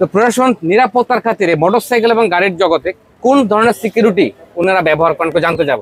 তো প্রশাসন নিরাপত্তার খাতিরে মোটরসাইকেল এবং গাড়ির জগতে কোন ধরনের সিকিউরিটি ওনারা ব্যবহার করেন জানতে যাব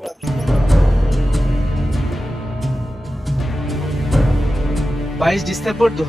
বাইশ ডিসেম্বর দু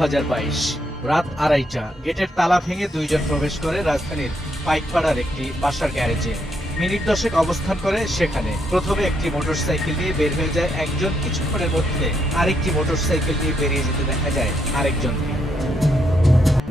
রাত আড়াইটা। গেটের তালা ভেঙে দুইজন প্রবেশ করে রাজধানীর পাইকপাড়ার একটি বাসার গ্যারেজে। মিনিট দশেক অবস্থান করে সেখানে। প্রথমে একটি মোটরসাইকেল নিয়ে বের হয়ে যায় একজন, কিছুক্ষণের মধ্যে আরেকটি মোটরসাইকেল নিয়ে বেরিয়ে যেতে দেখা যায় আরেকজনকে।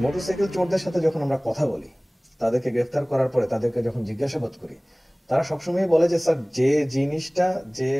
মোটরসাইকেল চোরদের সাথে যখন আমরা কথা বলি, তাদেরকে গ্রেফতার করার পরে তাদেরকে যখন জিজ্ঞাসাবাদ করি, তারা সবসময় বলে যে, স্যার, যে জিনিসটা, যে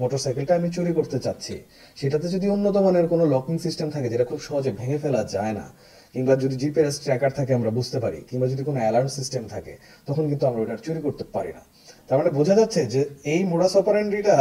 মোটরসাইকেলটা আমি চুরি করতে চাচ্ছি, সেটাতে যদি উন্নত মানের কোনো লকিং সিস্টেম থাকে, যেটা খুব সহজে ভেঙে ফেলা যায় না, কিংবা যদি জিপিএস ট্র্যাকার থাকে, আমরা বুঝতে পারি, কিংবা যদি কোনো অ্যালার্ম সিস্টেম থাকে, তখন কিন্তু আমরা ওটা চুরি করতে পারি না। তার মানে বোঝা যাচ্ছে যে, এই মোডাস অপারেন্ডিটা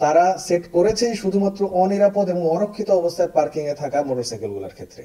তারা সেট করেছে শুধুমাত্র অনিরাপদ এবং অরক্ষিত অবস্থায় পার্কিং এ থাকা মোটরসাইকেলগুলোর ক্ষেত্রে।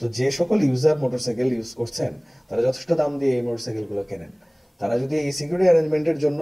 তো যে সকল ইউজার মোটরসাইকেল ইউজ করছেন, তারা যথেষ্ট দাম দিয়ে এই মোটরসাইকেলগুলো কেনেন। তারা যদি এই সিকিউরিটি অ্যারেঞ্জমেন্টের জন্য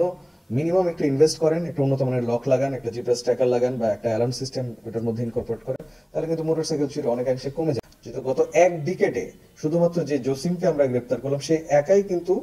মিনিমাম একটু ইনভেস্ট করেন, একটু উন্নত মানের লক লাগান, একটা জিপিএস ট্র্যাকার লাগান বা একটা অ্যালার্ম সিস্টেম এটার মধ্যে ইনকর্পোরেট করেন, তাহলে কিন্তু মোটরসাইকেল চুরি অনেকাংশে কমে যায়। যেহেতু গত এক ডিকেটে শুধুমাত্র যে জসিমকে আমরা গ্রেপ্তার করলাম, সে একাই কিন্তু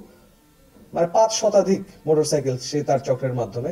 মানে পাঁচ শতাধিক মোটরসাইকেল সে তার চক্রের মাধ্যমে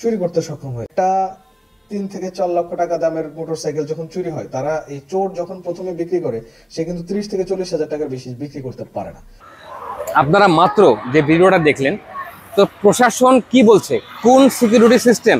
চুরি করতে সক্ষম হয় একটা তিন থেকে চার লক্ষ টাকা দামের মোটরসাইকেল যখন চুরি হয়, তারা এই চোর যখন প্রথমে বিক্রি করে, সে কিন্তু ত্রিশ থেকে চল্লিশ হাজার টাকার বেশি বিক্রি করতে পারে না। আপনারা মাত্র যে ভিডিওটা দেখলেন, তো প্রশাসন কি বলছে? কোন সিকিউরিটি সিস্টেম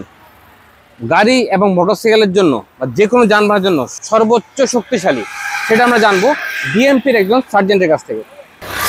গাড়ি এবং মোটরসাইকেলের জন্য বা যে কোনো যানবাহনের জন্য সর্বোচ্চ শক্তিশালী? সেটা আমরা জানব। ডিএমপির একজন সার্জেন্টের কাছ থেকে।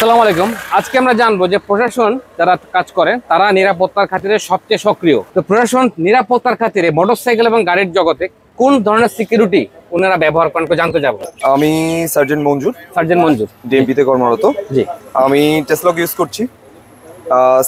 সালাম আলাইকুম। আজকে আমরা জানব যে প্রশাসন যারা কাজ করে তারা নিরাপত্তার খাতিরে সবচেয়ে সক্রিয়। তো প্রশাসন নিরাপত্তার খাতিরে মোটরসাইকেল এবং গাড়ির জগতে কোন ধরনের সিকিউরিটি ওনারা ব্যবহার করেন জানতে যাব আমি সার্জেন্ট মঞ্জুর। সার্জেন্ট মঞ্জুর। ডিএমপিতে কর্মরত। জি। আমি টেসলক ইউজ করছি।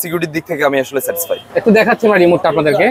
সিকিউরিটির দিক থেকে আমি আসলে স্যাটিসফাই একটু দেখাচ্ছি আমরা রিমোটটা আপনাদেরকে।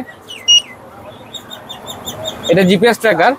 এটা জিপিএস ট্র্যাকার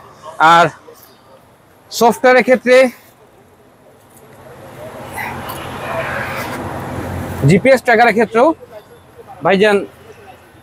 আর সফটওয়্যারের ক্ষেত্রে জিপিএস ট্র্যাকারের ক্ষেত্রেও ভাইজান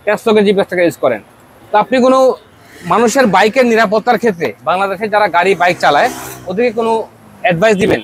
ক্যাশলকের জিপিএস ট্র্যাকার ইউজ করেন। তো আপনি কোনো মানুষের বাইকের নিরাপত্তার ক্ষেত্রে বাংলাদেশে যারা গাড়ি বাইক চালায় ওদেরকে কোনো অ্যাডভাইস দিবেন?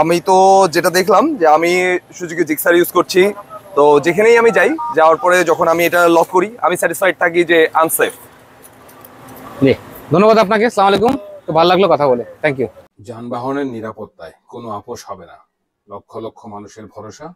আমি তো যেটা দেখলাম যে আমি সুজুকি জিক্সার ইউজ করছি। তো যেখানেই আমি যাই যাওয়ার পরে যখন আমি এটা লক করি আমি স্যাটিসফাইড থাকি যে আনসেফ জি ধন্যবাদ আপনাকে সালাম আলাইকুম। তো ভালো লাগল কথা বলে থ্যাংক ইউ যানবাহনের নিরাপত্তায় কোনো আপোষ হবে না। লক্ষ লক্ষ মানুষের ভরসা।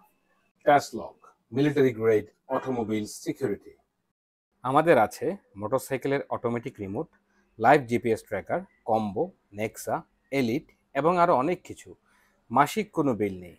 ট্যাসলক মিলিটারি গ্রেড অটোমোবিল সিকিউরিটি আমাদের আছে মোটরসাইকেলের automatic remote live GPS tracker combo Nexa elite এবং আরও অনেক কিছু। মাসিক কোনো বিল নেই।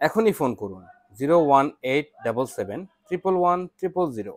এখনই ফোন করুন zero one eight double seven triple one triple zero